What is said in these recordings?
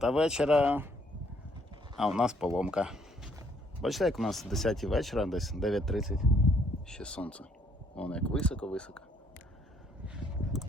10 вечора, а у нас поломка. Бачите, як у нас 10 вечора, десь 9.30, ще сонце. Воно як високо-високо.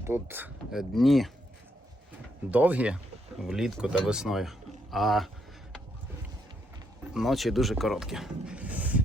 Тут дні довгі влітку та весною, а ночі дуже короткі.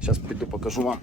Зараз піду покажу вам,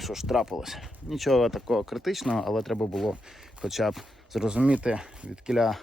що ж трапилося. Нічого такого критичного, але треба було хоча б зрозуміти, відкіля,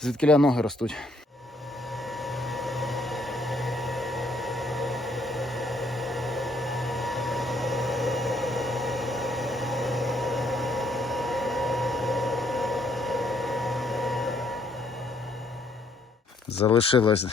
звідкіля ноги ростуть. Залишилось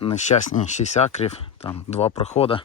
нещасні 6 акрів, там два проходи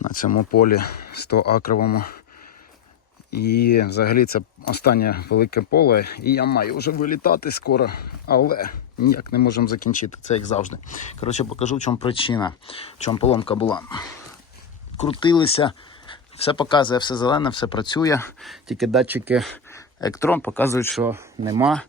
на цьому полі 100 акровому. І взагалі це останнє велике поле, і я маю вже вилітати скоро, але ніяк не можемо закінчити, це як завжди. Коротше, покажу, в чому причина, в чому поломка була. Крутилися, все показує, все зелене, все працює, тільки датчики Ектрон показують, що нема,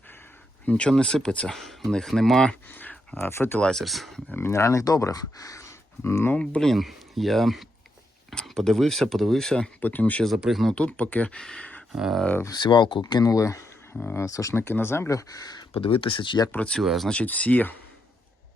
нічого не сипеться. В них нема fertilizers, мінеральних добрив. Ну, блін, я подивився, подивився, потім ще запригнув тут, поки е, сівалку кинули е, сошники на землю, подивитися, як працює. Значить, всі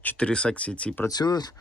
чотири секції ці працюють,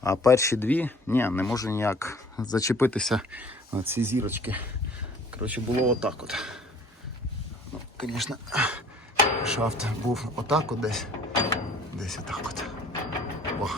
а перші дві ні, не можу ніяк зачепитися на ці зірочки. Коротше, було отак от. Ну, звісно, шафт був отак от десь. Десь отак от. О,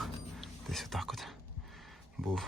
десь отак от. Був.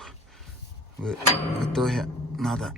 В итоге треба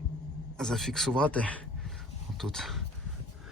зафіксувати тут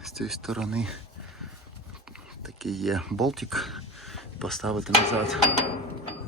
з цієї сторони такий є болтик, поставити назад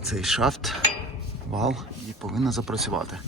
цей шафт, вал і повинно запрацювати.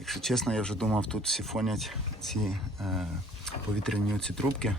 Якщо чесно, я вже думав тут сифонять ці е, повітряні оці трубки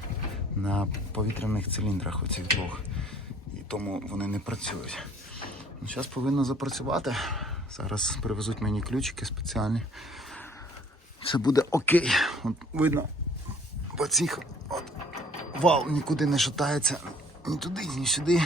на повітряних циліндрах оцих двох. Тому вони не працюють. Ну, Зараз повинно запрацювати. Зараз привезуть мені ключики спеціальні. Все буде окей. От видно, по цих от вал нікуди не шатається ні туди, ні сюди.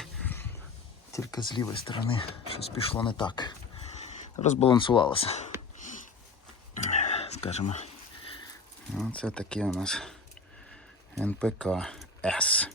Тільки з лівої сторони щось пішло не так. Розбалансувалося. Скажімо. Ну, це таке у нас НПК С.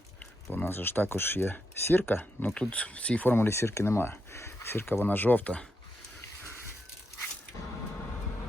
У нас ж також є сірка, але тут в цій формулі сірки немає. Сірка вона жовта.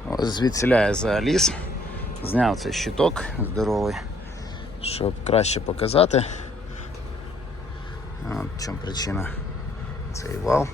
Ось звідсіля я заліз, зняв цей щиток здоровий, щоб краще показати. От в чому причина цей вал.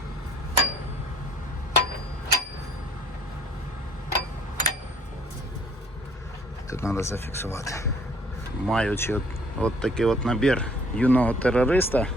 Тут треба зафіксувати. Маючи от, от такий от набір юного терориста.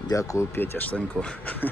Дякую, Петя Штанько.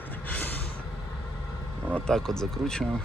Отак от закручуємо.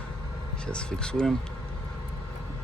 Зараз фіксуємо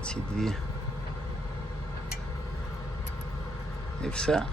ці дві. І все.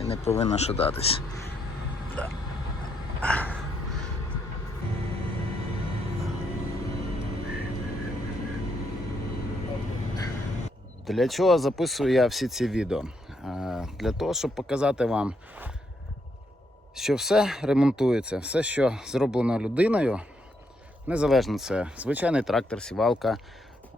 І не повинно шататись. Для чого записую я всі ці відео? Е, Для того, щоб показати вам, що все ремонтується, все, що зроблено людиною, незалежно це звичайний трактор, сівалка,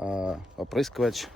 е, оприскувач,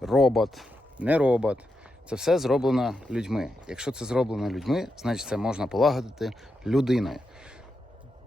робот, не робот. Це все зроблено людьми. Якщо це зроблено людьми, значить це можна полагодити людиною.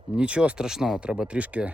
Нічого страшного, треба трішки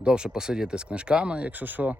довше посидіти з книжками, якщо що,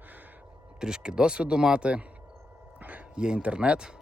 трішки досвіду мати. Є інтернет.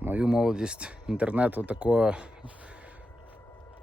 Мою молодість інтернету такого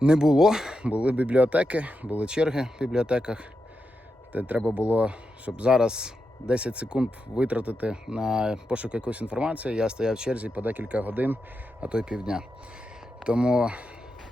не було. Були бібліотеки, були черги в бібліотеках. Те треба було, щоб зараз 10 секунд витратити на пошук якоїсь інформації. Я стояв в черзі по декілька годин, а то й півдня. Тому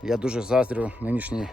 я дуже заздрю нинішній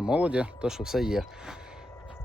молоді, то що все є.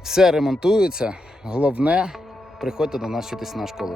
Все ремонтується. Головне, приходьте до нас вчитись на школу.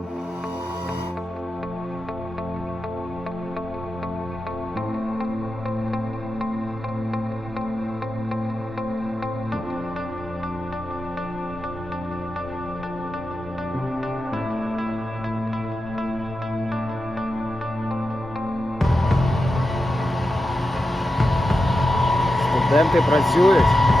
Студенти працюють.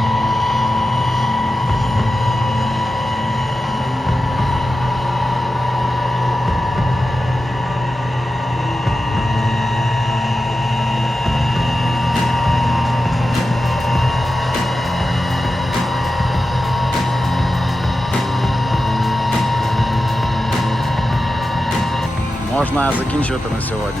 Можна закінчувати на сьогодні.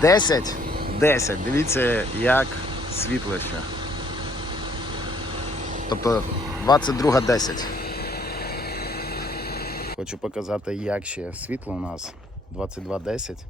10. 10. Дивіться, як світло ще. Тобто 22.10. Хочу показати, як ще світло у нас 22.10.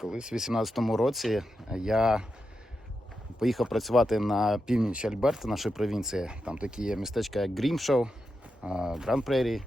Колись в 18-му році я поїхав працювати на північ Альберта, нашої провінції. Там такі є містечка, як Грімшоу, Гранд Прерій.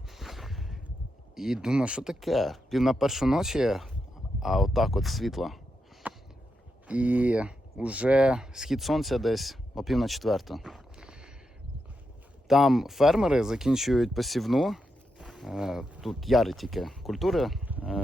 І думаю, що таке? Пів на першу ночі, а отак от світло. І вже схід сонця десь о пів на четверту. Там фермери закінчують посівну. Е, Тут яри тільки культури е,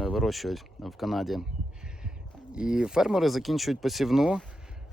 вирощують в Канаді. І фермери закінчують посівну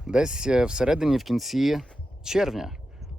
десь е, всередині в кінці червня.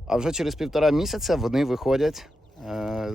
А вже через півтора місяця вони виходять,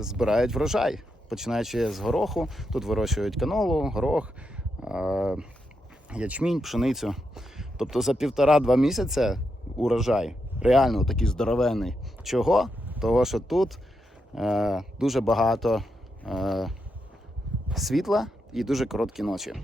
збирають врожай. Починаючи з гороху, тут вирощують канолу, горох, е, ячмінь, пшеницю. Тобто за півтора-два місяця урожай реально такий здоровенний. Чого? Того, що тут е, дуже багато е, світла і дуже короткі ночі.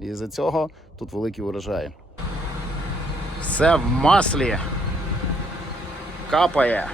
І з-за цього тут великі урожаї. Все в маслі. Капає.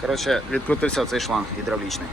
Коротше, відкрутився цей шланг гідравлічний.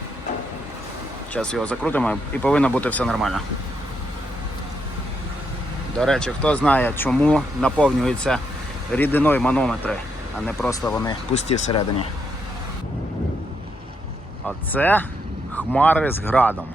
Зараз його закрутимо і повинно бути все нормально. До речі, хто знає, чому наповнюються рідиною манометри, а не просто вони пусті всередині. А це хмари з градом.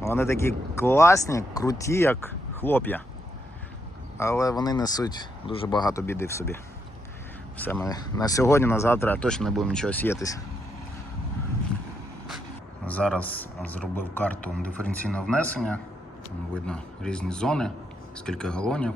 Вони такі класні, круті, як хлоп'я. Але вони несуть дуже багато біди в собі. Все ми на сьогодні, на завтра точно не будемо нічого сіятись. Зараз зробив карту диференційного внесення. Видно різні зони, скільки галонів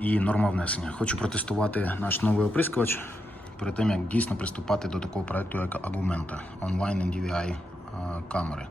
і норма внесення. Хочу протестувати наш новий оприскувач перед тим, як дійсно приступати до такого проекту, як Augmenta онлайн NDVI камери.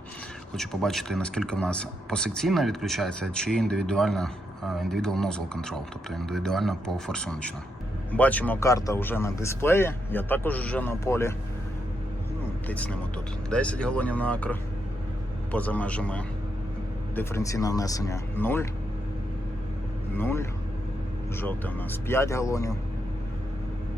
Хочу побачити, наскільки в нас посекційно відключається, чи індивідуально е, individual nozzle control, тобто індивідуально по форсуночно. Бачимо, карта вже на дисплеї, я також вже на полі. Тицнемо тут 10 галонів на акр поза межами диференційного внесення 0. 0. Жовте у нас 5 галонів.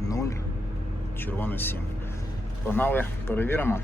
0. Червоне 7. Погнали, перевіримо.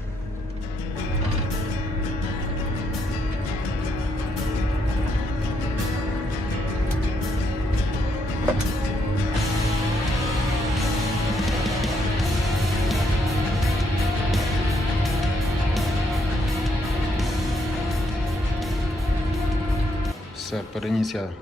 Все, переніс я е,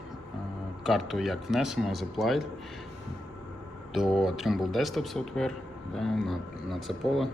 карту як внесено Applied до Trimble Desktop Software да, на, на це поле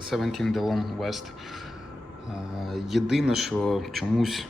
17 Delon West. Е, Єдине, що чомусь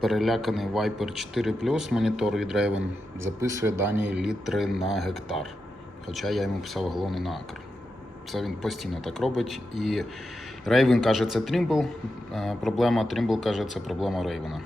переляканий Viper 4 монітор від Raven записує дані літри на гектар. Хоча я йому писав галони на акр. Це він постійно так робить. І Raven каже, це Trimble. е, Проблема Trimble каже, це проблема Raven.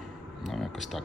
Ну, якось так.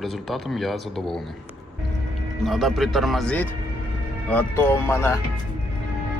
Результатом я задоволений. Треба притормозити, а то в мене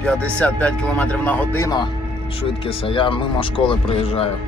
55 км на годину швидкість, а я мимо школи проїжджаю.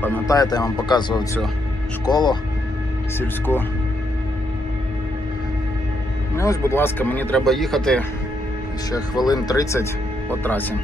Пам'ятаєте, я вам показував цю школу сільську. Ну ось, будь ласка, мені треба їхати ще хвилин 30 по трасі.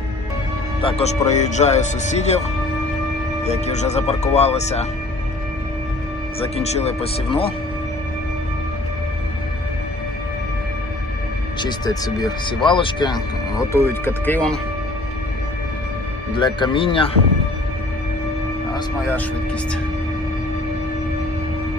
Також проїжджаю сусідів, які вже запаркувалися, закінчили посівну. Чистять собі сівалочки, готують катки вон для каміння. Ось моя швидкість.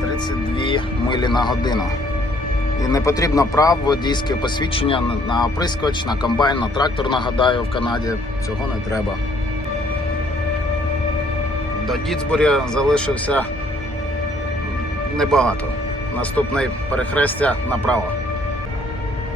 32 милі на годину. І не потрібно прав, водійське посвідчення на- оприскувач, на комбайн, на трактор, нагадаю, в Канаді. Цього не треба. До Дітсбурі залишився небагато. Наступний перехрестя направо.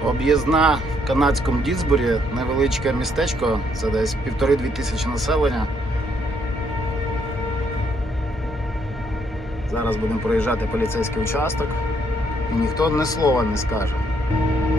Об'їзна в канадському Дітсбурі, невеличке містечко, це десь півтори-дві тисячі населення. Зараз будемо проїжджати поліцейський участок і ніхто ні слова не скаже.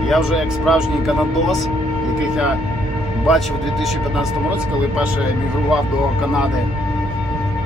Я вже як справжній канадос, яких я бачив у 2015 році, коли перше емігрував до Канади,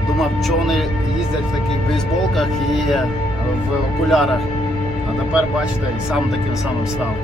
думав, що вони їздять в таких бейсболках і в окулярах. А тепер бачите, і сам таким самим став.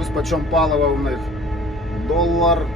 Ось по чому паливо у них. Долар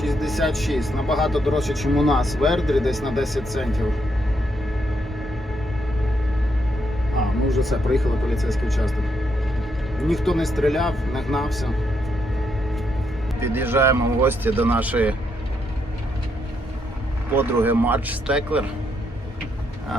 66. Набагато дорожче, ніж у нас. В Ердрі десь на 10 центів. А, ми вже все, приїхали поліцейський участок. Ніхто не стріляв, не гнався. Під'їжджаємо в гості до нашої подруги Марч Стеклер.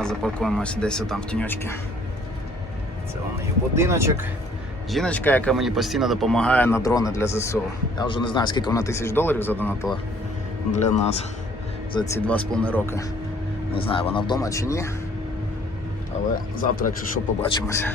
Запакуємося десь там в тіньочки. Це вон її будиночок. Жіночка, яка мені постійно допомагає на дрони для ЗСУ. Я вже не знаю, скільки вона тисяч доларів задонатила для нас за ці два з половиною роки. Не знаю, вона вдома чи ні. Але завтра, якщо що, побачимося.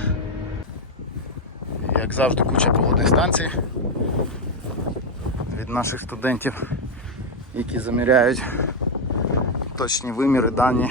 Як завжди, куча погодних станцій від наших студентів, які заміряють точні виміри дані.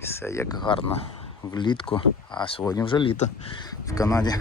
Все як гарно влітку, а сьогодні вже літо в Канаді.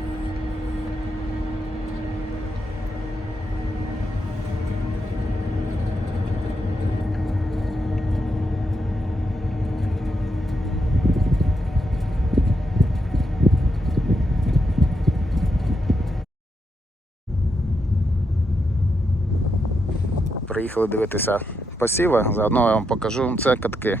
Приїхали дивитися посіви. Заодно я вам покажу це катки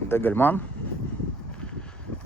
Дегельман.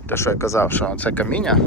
Те, що я казав, що це каміння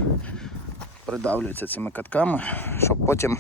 придавлюється цими катками, щоб потім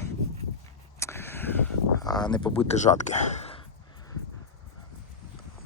не побити жатки.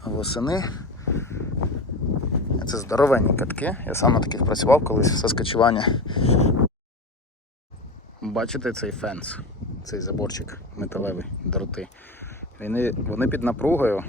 Восени. Це здоровенні катки. Я сам на таких працював колись в Саскачевані. Бачите цей фенс, цей заборчик металевий, дроти. Вони, вони під напругою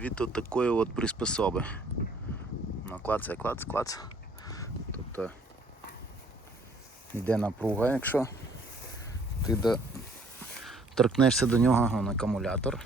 від от такої от приспособи. Ну, клацає, клац, клац. Тобто йде напруга, якщо ти до... торкнешся до нього, вон акумулятор.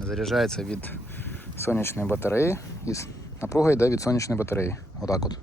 Заряджається від сонячної батареї і напруга йде від сонячної батареї. Отак от.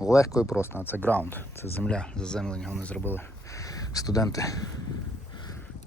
Легко і просто. Це граунд, це земля, заземлення вони зробили студенти.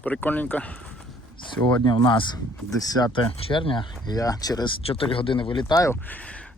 Прикольненько. Сьогодні у нас 10 червня. Я через 4 години вилітаю,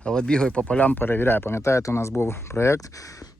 але бігаю по полям, перевіряю. Пам'ятаєте, у нас був проєкт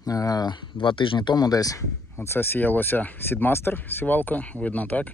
е, два тижні тому десь. Оце сіялося Seedmaster сівалка, видно так.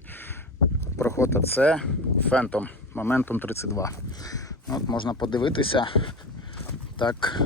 Проход АЦ Phantom, Momentum 32. От можна подивитися. Так.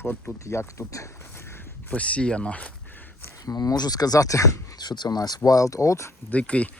Що тут, як тут посіяно. Можу сказати, що це у нас Wild Oat, дикий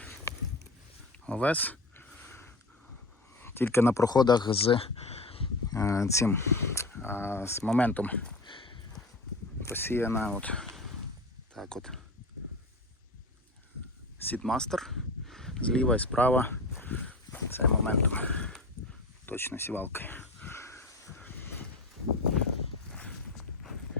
овес. Тільки на проходах з е, цим з моментом посіяна от так от Seedmaster зліва і справа. Це моментом. Точно сівалки.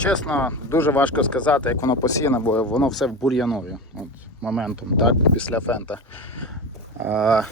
Чесно, дуже важко сказати, як воно посіяно, бо воно все в бур'янові. От, моментом, так, після фента. А,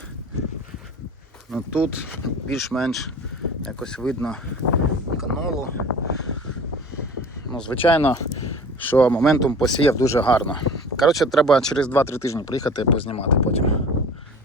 ну, тут більш-менш якось видно канолу. Ну, звичайно, що моментум посіяв дуже гарно. Коротше, треба через 2-3 тижні приїхати і познімати потім.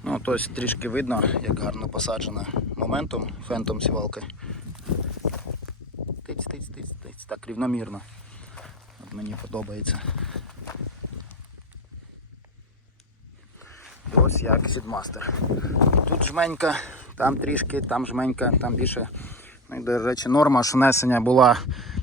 Ну, тобто трішки видно, як гарно посаджено моментум фентом сівалкою. Тиць, тиць, тиць, тиць, так рівномірно. Мені подобається. І ось як Сідмастер. Тут жменька, там трішки, там жменька, там більше. Ну, до речі, норма ж була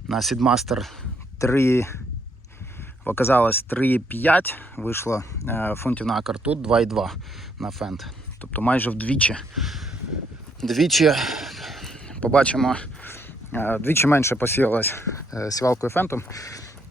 на Сідмастер 3. Оказалось 3,5 вийшло е, фунтів на акр, тут 2,2 на фент. Тобто майже вдвічі. Двічі побачимо, е, вдвічі менше посіялось е, сівалкою фентом.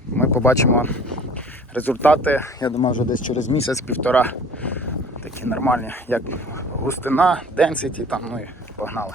Ми побачимо результати, я думаю, вже десь через місяць-півтора. Такі нормальні, як густина, денситі, там, ну і погнали.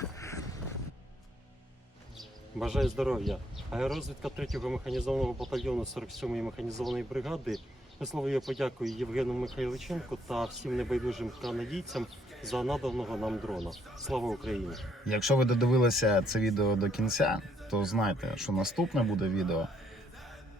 Бажаю здоров'я. Аеророзвідка 3-го механізованого батальйону 47-ї механізованої бригади висловлює подяку Євгену Михайличенку та всім небайдужим канадійцям за наданого нам дрона. Слава Україні! Якщо ви додивилися це відео до кінця, то знайте, що наступне буде відео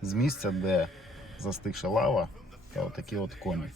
з місця, де застигша лава та отакі от коні.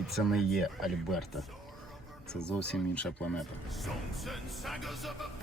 І це не є Альберта. Це зовсім інша планета. Songs and sagas of a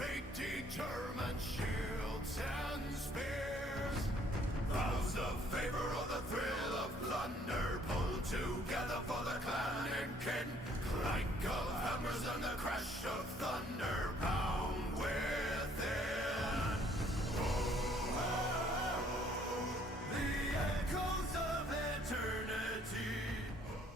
favor or the thrill of plunder pulled together for the clan and kin.